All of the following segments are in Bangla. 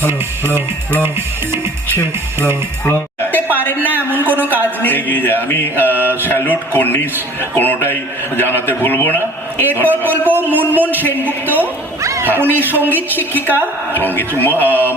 Hello hello hello check hello hello পারেন না এমন কোনো কাজ নেই। এগিয়ে যায় আমি স্যালুট কর্নিস কোনোটাই জানাতে ভুলবো না। এরপর বলব মুনমুন সেনগুপ্ত। হ্যাঁ। উনি সংগীত শিক্ষিকা। সংগীত ম- আহ,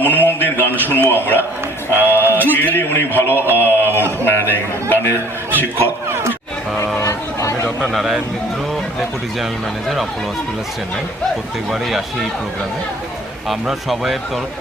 গান শুনব আমরা। রিয়েলি উনি ভালো আহ, মানে গানের শিক্ষক। আহ, আমি doctor Narayan Mitra deputy general manager Apollo hospital Chennai. প্রত্যেকবারই আসি এই প্রোগ্রামে। আমরা সবাইয়ের তরফ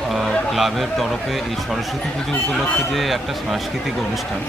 ক্লাবের তরফে এই সরস্বতী পুজো উপলক্ষে যে একটা সাংস্কৃতিক অনুষ্ঠান।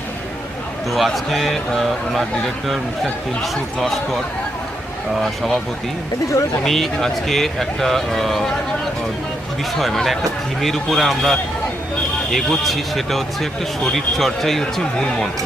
তো আজকে ওনার ডিরেক্টর মিস্টার কিংসুক লস্কর সভাপতি উনি আজকে একটা বিষয় মানে একটা থিমের উপরে আমরা এগোচ্ছি সেটা হচ্ছে একটা শরীর চর্চাই হচ্ছে মূল মন্ত্র।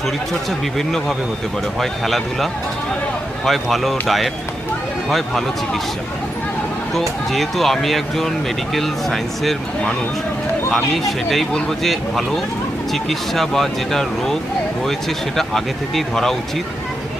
শরীরচর্চা বিভিন্নভাবে হতে পারে হয় খেলাধুলা হয় ভালো ডায়েট হয় ভালো চিকিৎসা। তো যেহেতু আমি একজন মেডিকেল সায়েন্সের মানুষ, আমি সেটাই বলব যে ভালো চিকিৎসা বা যেটা রোগ হয়েছে সেটা আগে থেকেই ধরা উচিত,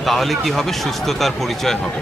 তাহলে কি হবে? সুস্থতার পরিচয় হবে।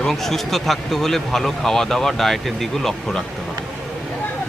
এবং সুস্থ থাকতে হলে ভালো খাওয়া দাওয়া ডায়েটের দিকেও লক্ষ্য রাখতে হবে।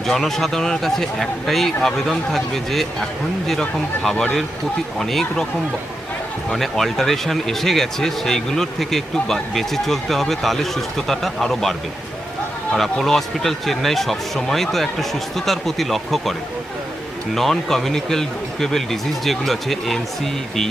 জনসাধারণের কাছে একটাই আবেদন থাকবে যে এখন যেরকম খাবারের প্রতি অনেক রকম মানে অল্টারেশন এসে গেছে, সেইগুলোর থেকে একটু বেঁচে চলতে হবে, তাহলে সুস্থতাটা আরও বাড়বে। আর অ্যাপোলো হসপিটাল চেন্নাই সবসময় তো একটা সুস্থতার প্রতি লক্ষ্য করে। নন কমিউনিকেবল ডিজিজ যেগুলো আছে এনসিডি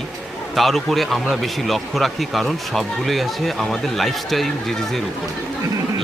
তার উপরে আমরা বেশি লক্ষ্য রাখি, কারণ সবগুলোই আছে আমাদের লাইফস্টাইল ডিজিজের উপরে।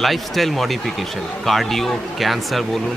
লাইফস্টাইল মডিফিকেশন কার্ডিও ক্যান্সার বলুন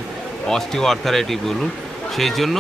অস্টিও আর্থারাইটি বলুন, সেই জন্য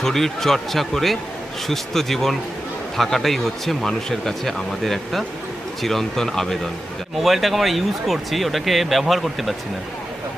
শরীর চর্চা করে সুস্থ জীবন থাকাটাই হচ্ছে মানুষের কাছে আমাদের একটা চিরন্তন আবেদন। মোবাইলটাকে আমরা ইউজ করছি, ওটাকে ব্যবহার করতে পারছি না।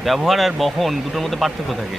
ব্যবহার আর বহন দুটোর মধ্যে পার্থক্য থাকে।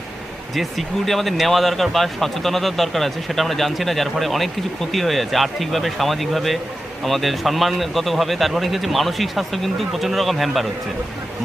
যে সিকিউরিটি আমাদের নেওয়া দরকার বা সচেতনতার দরকার আছে, সেটা আমরা জানছি না, যার ফলে অনেক কিছু ক্ষতি হয়ে যাচ্ছে, আর্থিকভাবে, সামাজিকভাবে আমাদের সম্মানগতভাবে, তারপরে কি হচ্ছে, মানসিক স্বাস্থ্য কিন্তু প্রচণ্ড রকম হ্যাম্পার হচ্ছে।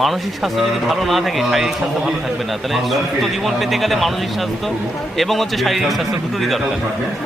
মানসিক স্বাস্থ্য যদি ভালো না থাকে, শারীরিক স্বাস্থ্য ভালো থাকবে না। তাহলে সুস্থ জীবন পেতে গেলে মানসিক স্বাস্থ্য এবং হচ্ছে শারীরিক স্বাস্থ্য দুটোরই দরকার।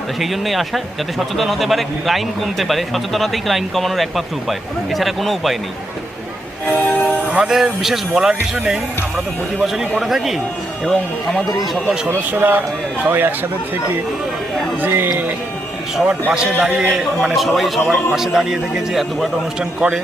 তো সেই জন্যই আশা, যাতে সচেতন হতে পারে ক্রাইম কমতে পারে, সচেতনতাই ক্রাইম কমানোর একমাত্র উপায়। এছাড়া কোনো উপায় নেই। আমাদের বিশেষ বলার কিছু নেই। আমরা তো প্রতি বছরই করে থাকি এবং আমাদের এই সকল সদস্যরা সবাই একসাথে থেকে যে সবার পাশে দাঁড়িয়ে মানে সবাই সবার পাশে দাঁড়িয়ে থেকে যে এত বড় অনুষ্ঠান করে।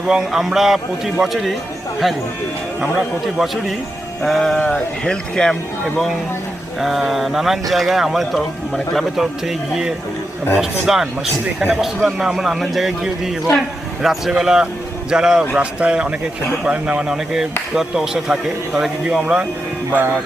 এবং আমরা প্রতি বছরই হ্যাঁ আমরা প্রতি বছরই হেলথ ক্যাম্প এবং নানান জায়গায় আমাদের তরফ মানে ক্লাবের তরফ থেকে গিয়ে বস্ত্রদান মানে শুধু এখানে বস্ত্রদান না, আমরা নানান জায়গায় গিয়ে দিই এবং রাত্রেবেলা যারা রাস্তায় অনেকে খেতে পারেন না মানে অনেকে বিরক্ত অবস্থায় থাকে, তাদেরকে গিয়েও আমরা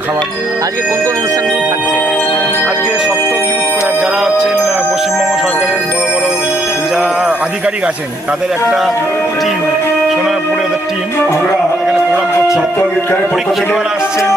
খাবার আজকে কোন কোন অনুষ্ঠানগুলো থাকছে? আধিকারিক আছেন তাদের একটা টিম সোনারপুরে ওদের টিম এখানে প্রোগ্রাম করছে। আসছেন।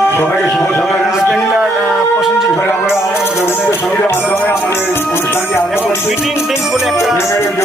এবং মিটিং বলে একটা ইং-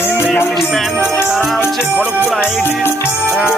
হিন্দি ইংলিশ ব্যান্ড তারা হচ্ছে খড়গপুর আইআইটির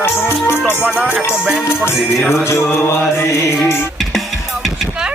সমস্ত টপাটা একটা ব্যান্ড নমস্কার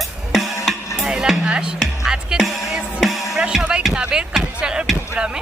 আজকে চলে এসেছি আমরা সবাই ক্লাবের কালচারাল প্রোগ্রামে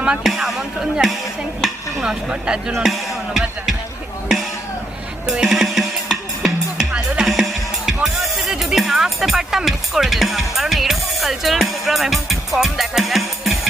আমাকে আমন্ত্রণ জানিয়েছেন কিংসুক নস্কর তার জন্য অনেক ধন্যবাদ জানাই। তো এখানে খুব খুব ভালো লাগছে মনে হচ্ছে যে যদি না আসতে পারতাম মিস করে যেতাম। কারণ এরকম কালচারাল প্রোগ্রাম এখন খুব কম দেখা যায়।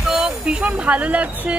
তো ভীষণ ভালো লাগছে।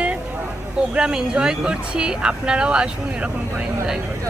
প্রোগ্রাম এনজয় করছি। আপনারাও আসুন, এরকম করে এনজয় করুন।